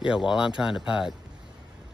yeah, while I'm trying to pack,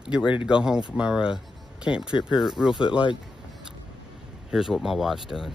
get ready to go home from our uh, camp trip here at Reelfoot Lake, here's what my wife's doing.